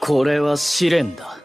これは試練だ。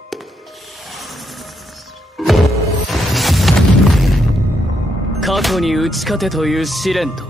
過去に打ち勝てという試練と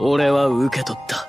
俺は受け取った。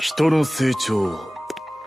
人の成長は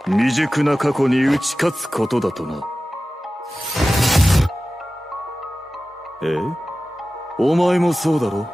未熟な過去に打ち勝つことだとな。え？お前もそうだろ？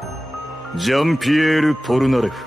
ジャンピエール・ポルナレフ。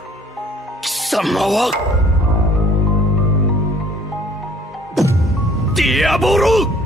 貴様はディアボロ